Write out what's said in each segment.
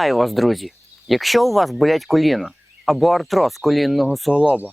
Вітаю вас, друзі! Якщо у вас болять коліна або артроз колінного суглоба,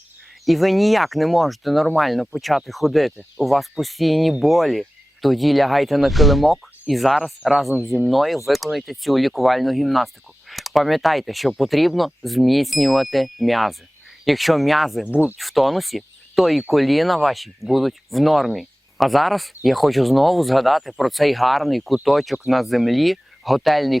і ви ніяк не можете нормально почати ходити, у вас постійні болі, тоді лягайте на килимок і зараз разом зі мною виконуйте цю лікувальну гімнастику. Пам'ятайте, що потрібно зміцнювати м'язи. Якщо м'язи будуть в тонусі, то і коліна ваші будуть в нормі. А зараз я хочу знову згадати про цей гарний куточок на землі, готельний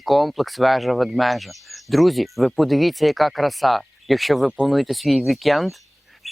комплекс вежа ведмежа. Друзі, ви подивіться, яка краса. Якщо ви плануєте свій вікенд,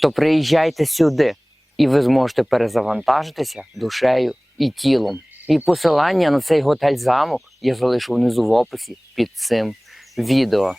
то приїжджайте сюди, і ви зможете перезавантажитися душею і тілом. І посилання на цей готель замок я залишу внизу в описі під цим відео.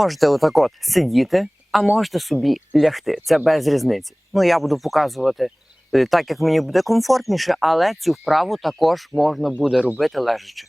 Можете отак от сидіти, а можете собі лягти. Це без різниці. Ну я буду показувати е, так, як мені буде комфортніше, але цю вправу також можна буде робити лежачи.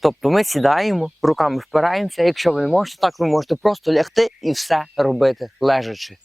Тобто ми сідаємо, руками впираємося. Якщо ви не можете, так ви можете просто лягти і все робити лежачи.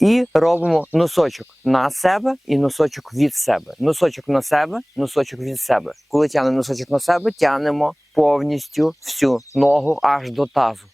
І робимо носочок на себе і носочок від себе. Носочок на себе, носочок від себе. Коли тягнемо носочок на себе, тягнемо повністю всю ногу аж до тазу.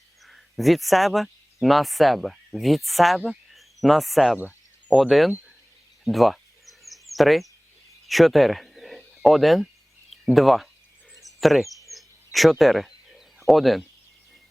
Від себе на себе. Від себе на себе. Один, два, три, чотири. Один, два, три, чотири. Один,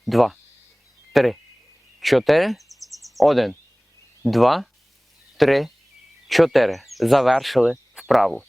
два, три, чотири. Один, два, три, чотири. Завершили вправу.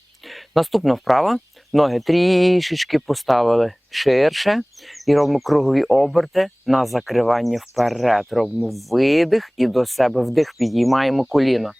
Наступна вправа. Ноги трішечки поставили ширше і робимо кругові оберти на закривання вперед. Робимо видих і до себе вдих, підіймаємо коліна.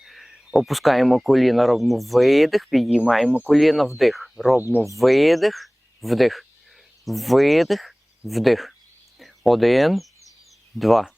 Опускаємо коліна, робимо видих, підіймаємо коліна, вдих. Робимо видих, вдих, видих, вдих. Один, два,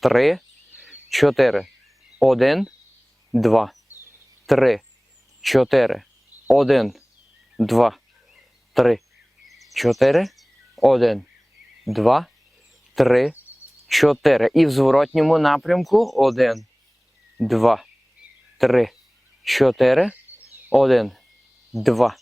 три, чотири. Один, два, три, чотири. Один, два, три, чотири. Один, два, три, чотири. І в зворотньому напрямку. Один, два, три, чотири. Один, два,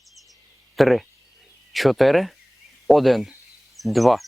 три, чотири. Один, два,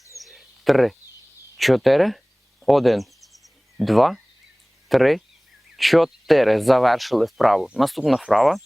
три, чотири. Один, два, три, чотири. Завершили вправу. Наступна вправа.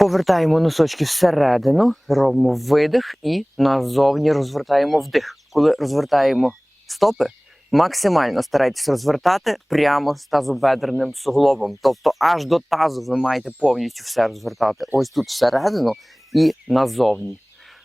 Повертаємо носочки всередину, робимо видих і назовні розвертаємо вдих. Коли розвертаємо стопи, максимально старайтесь розвертати прямо з тазобедреним суглобом. Тобто аж до тазу ви маєте повністю все розвертати. Ось тут всередину і назовні.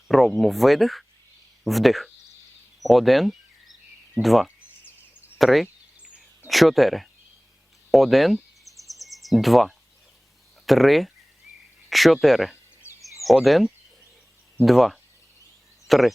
Робимо видих, вдих. Один, два, три, чотири. Один, два, три. Чотири. Один, два, три,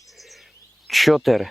чотири.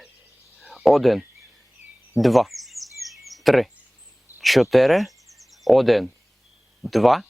Один, два, три, чотири. Один, два,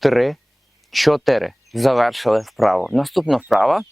три, чотири. Завершили вправо. Наступна вправа.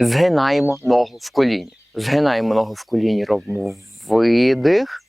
Згинаємо ногу в коліні. Згинаємо ногу в коліні, робимо видих.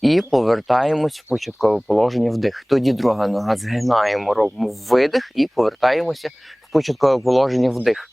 І повертаємось в початкове положення вдих. Тоді друга нога згинаємо, робимо видих і повертаємося в початкове положення вдих.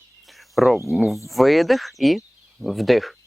Робимо видих і вдих.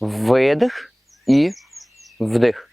Видих і вдих.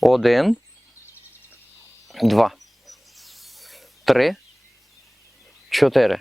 Один. Два. Три. Чотири.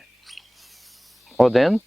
Один.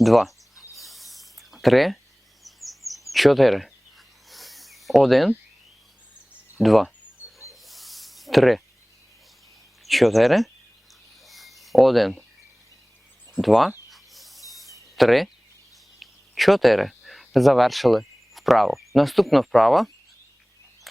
Два. Три. Чотири. Один, два, три, чотири. Один, два, три, чотири. Завершили вправо. Наступна вправа.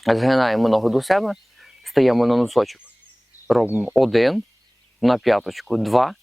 Згинаємо ногу до себе, стаємо на носочок. Робимо один на п'яточку, два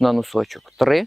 на носочок, три.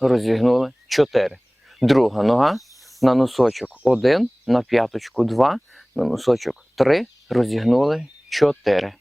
Розігнули чотири. Друга нога на носочок 1, на п'яточку 2, на носочок 3, розігнули чотири.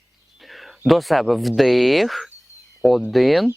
До себе вдих. Один,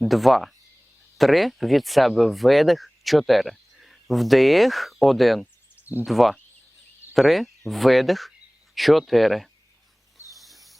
два, три. Від себе видих. Чотири. Вдих. Один, два, три. Видих. Чотири.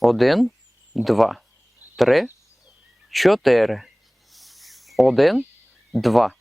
Один, два, три, чотири. Один, два,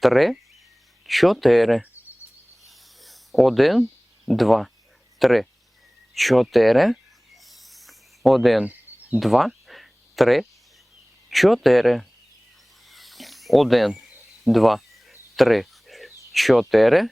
три, чотири. Один, два, три, чотири. Один, два, три, чотири. Один, два, три, чотири.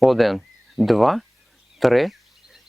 Один, два, три,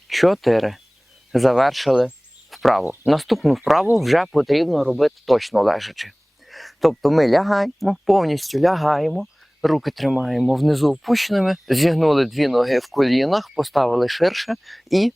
чотири. Завершили вправу. Наступну вправу вже потрібно робити точно лежачи. Тобто ми лягаємо, повністю лягаємо, руки тримаємо внизу опущеними, зігнули дві ноги в колінах, поставили ширше і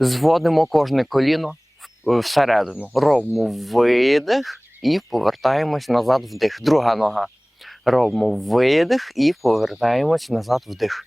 зводимо кожне коліно всередину. Робимо видих і повертаємось назад вдих. Друга нога. Робимо видих і повертаємось назад вдих.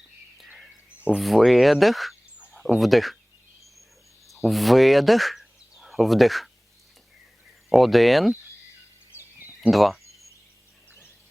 Видих, вдих. Видих, вдих. Один, два,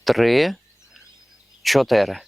три, чотири.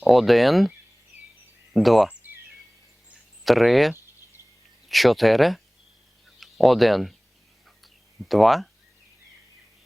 Один, два, три, чотири. Один, два,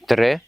три.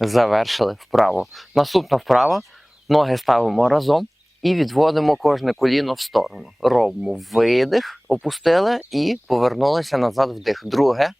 Завершили вправо. Наступна вправа. Ноги ставимо разом і відводимо кожне коліно в сторону. Робимо видих, опустили і повернулися назад вдих. Друге.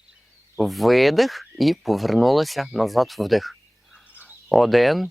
Видих і повернулися назад вдих. Один,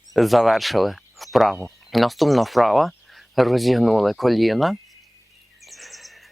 Завершили вправу. Наступна вправа. Розігнули коліна.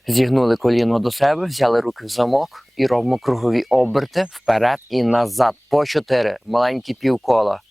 Зігнули коліно до себе, взяли руки в замок і робимо кругові оберти вперед і назад. По чотири. Маленькі півкола.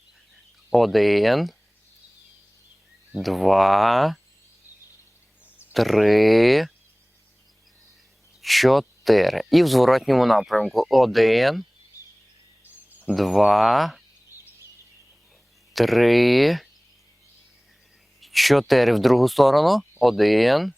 Один. Два. Три. Чотири. І в зворотньому напрямку. Один. Два. Три. Чотири. В другу сторону. Один.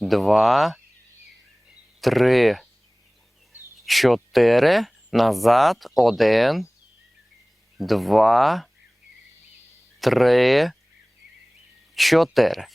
Два. Три. Чотири. Назад. Один. Два. Три. Чотири.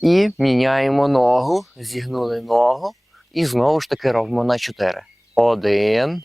І міняємо ногу. Зігнули ногу. І знову ж таки робимо на 4. Один,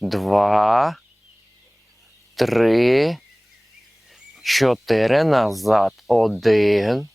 два, три, чотири. Назад. Один,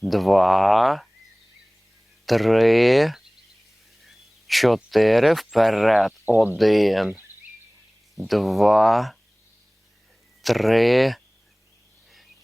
два, три, чотири. Вперед. Один, два, три,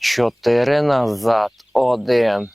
чотири. Назад. Один,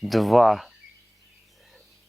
два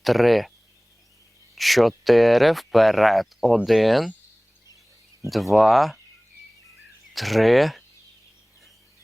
три, чотири, вперед. Один, два, три,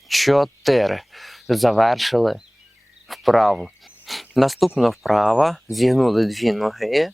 чотири. Завершили вправу. Наступна вправа. Зігнули дві ноги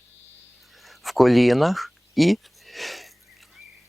в колінах і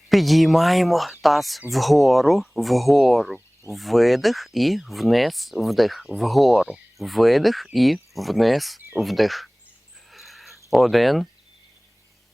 підіймаємо таз вгору, вгору. Видих і вниз, вдих. Вгору. Видих і вниз, вдих. Один,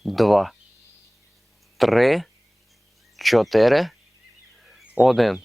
два, три, чотири. Один,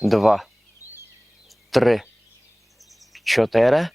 два, три, чотири.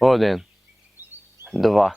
Один, два,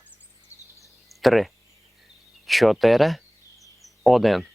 три, чотири. Один,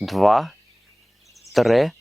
два, три.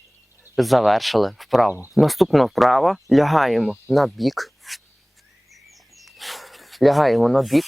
Завершили вправу. Наступна вправа. Лягаємо на бік. Лягаємо на бік.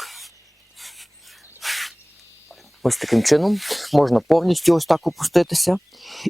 Ось таким чином. Можна повністю ось так опуститися.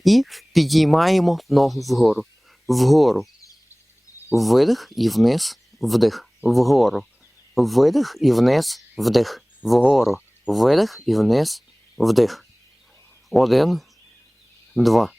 І підіймаємо ногу вгору. Вгору. Видих і вниз. Вдих. вгору. Видих і вниз, вдих. Вгору. Видих і вниз, вдих. Один, два,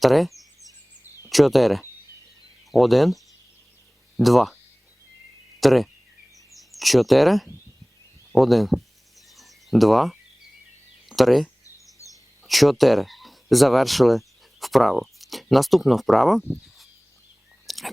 три, чотири. Один, два, три, чотири. Один, два, три, чотири. Завершили вправо. Наступна вправа.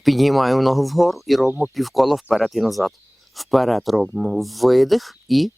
Піднімаємо ногу вгору і робимо півколо вперед і назад. Вперед робимо видих і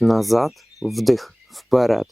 назад вдих. Вперед.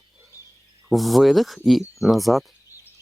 Видих і назад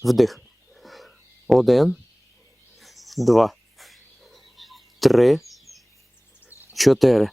вдих. Один, два, три, чотири.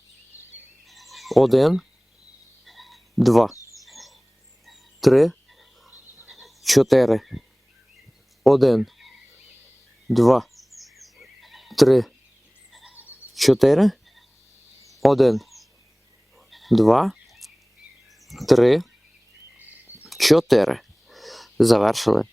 Один, два, три, чотири. Один, два, три, чотири. Один, два, три, чотири. Завершили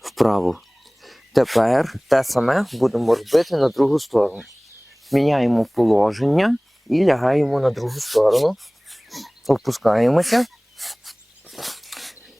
вправу. Тепер те саме будемо робити на другу сторону. Міняємо положення і лягаємо на другу сторону. Опускаємося.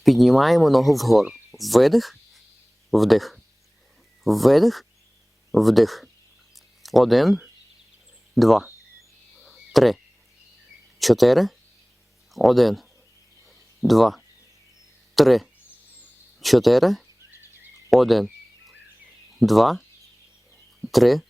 Піднімаємо ногу вгору. Видих, вдих. Видих, вдих. Один, два, три, чотири. Один, два, три, чотири. Один, два, три,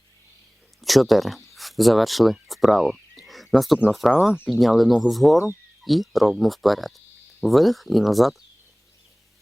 чотири. Завершили вправо. Наступна вправа. Підняли ногу вгору і робимо вперед. Видих і назад.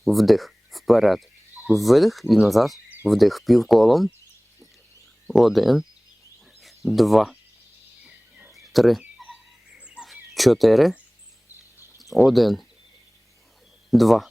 Вдих. Вперед. Видих і назад. Вдих. Півколом. Один, два, три, чотири. Один, два,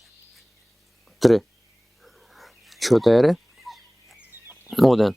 три, чотири. Один,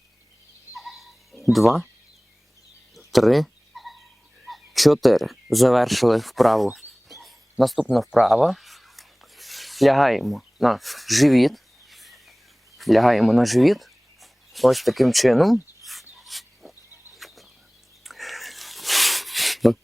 два, три, чотири. Завершили вправу. Наступна вправа. Лягаємо на живіт. Лягаємо на живіт. Ось таким чином.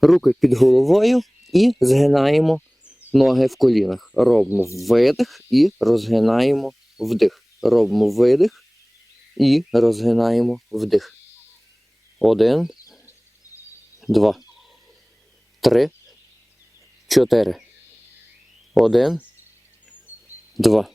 Руки під головою і згинаємо ноги в колінах. Робимо видих і розгинаємо вдих. Робимо видих і розгинаємо вдих. Один, два, три, чотири. Один, два,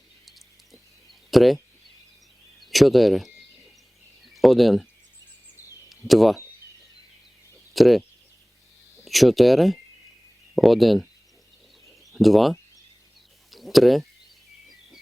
три, чотири. Один, два, три, чотири. Один, два, три,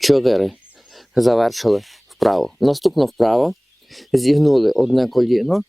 чотири. Завершили вправо. Наступна вправа. Зігнули одне коліно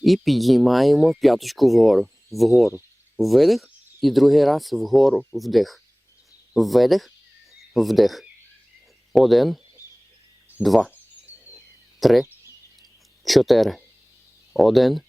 і підіймаємо п'яточку вгору. Вгору. Видих. І другий раз вгору вдих. Видих, вдих. Один, два, три, чотири. Один,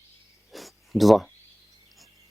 два,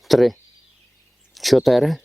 три, чотири.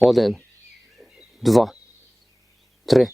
Один, два, три,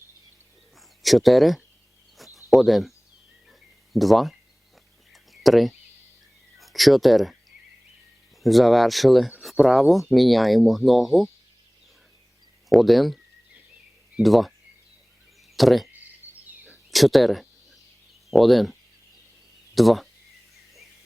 чотири. Один, два, три, чотири. Завершили вправо. Міняємо ногу. Один, два, три, чотири. Один, два,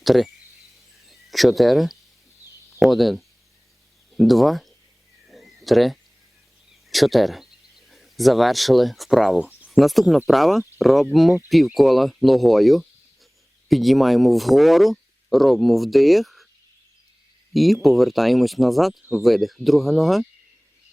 три, чотири. Один, два, три, чотири. Завершили вправу. Наступна вправа робимо півкола ногою. Підіймаємо вгору, робимо вдих і повертаємось назад. Видих. Друга нога.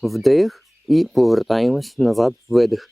Вдих і повертаємось назад. Видих.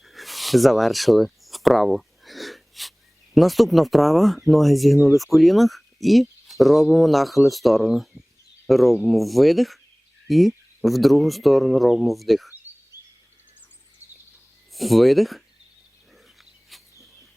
Завершили вправу. Наступна вправа. Ноги зігнули в колінах і Робимо нахили в сторону. Робимо видих і в другу сторону робимо вдих. Видих.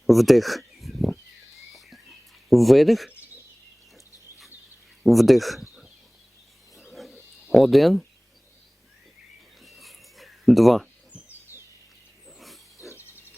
Вдих. Видих. Вдих. Один. Два.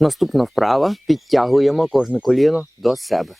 Наступна вправа. Підтягуємо кожне коліно до себе.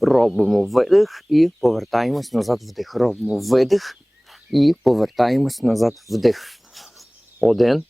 Робимо видих і повертаємось назад вдих. Робимо видих і повертаємось назад вдих. Один.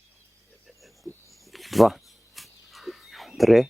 Два. Три.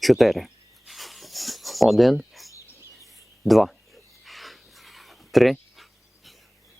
Чотири. Один. Два. Три.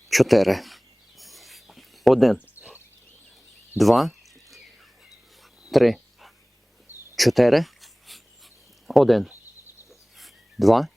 Чотири. Один. Два. Три. Чотири. Один. Два.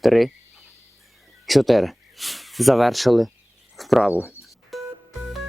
Три. Чотири. Завершили вправу.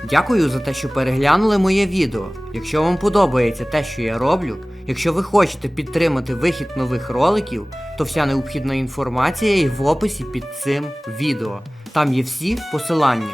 Дякую за те, що переглянули моє відео. Якщо вам подобається те, що я роблю, якщо ви хочете підтримати вихід нових роликів, то вся необхідна інформація є в описі під цим відео. Там є всі посилання.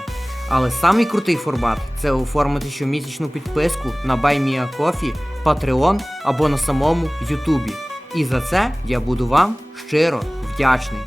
Але самий крутий формат це оформити щомісячну підписку на BuyMeACoffee, Patreon або на самому Ютубі. І за це я буду вам щиро вдячний.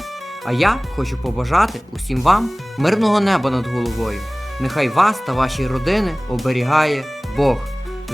А я хочу побажати усім вам мирного неба над головою. Нехай вас та ваші родини оберігає Бог,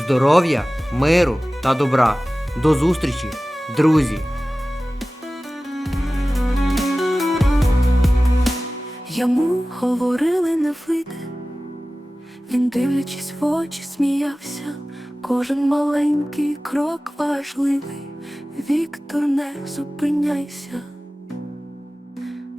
здоров'я, миру та добра. До зустрічі, друзі! Йому говорили не вийде, він, дивлячись в очі, сміявся. Кожен маленький крок важливий. Віктор, не зупиняйся.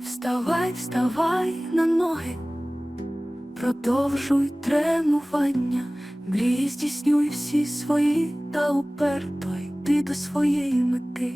Вставай, вставай на ноги, продовжуй тренування, мрії здійснюй всі свої та уперто йди до своєї мети.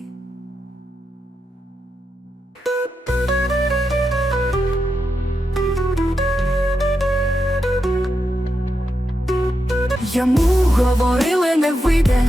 Йому говорили не вийде,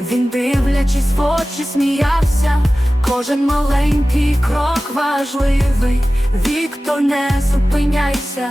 він дивлячись в очі, сміявся. Кожен маленький крок важливий, Віктор, не зупиняйся.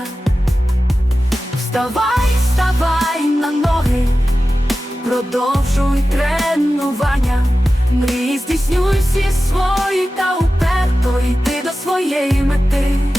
Вставай, вставай на ноги, продовжуй тренування, мрії здійснюй всі свої та уперто йди до своєї мети.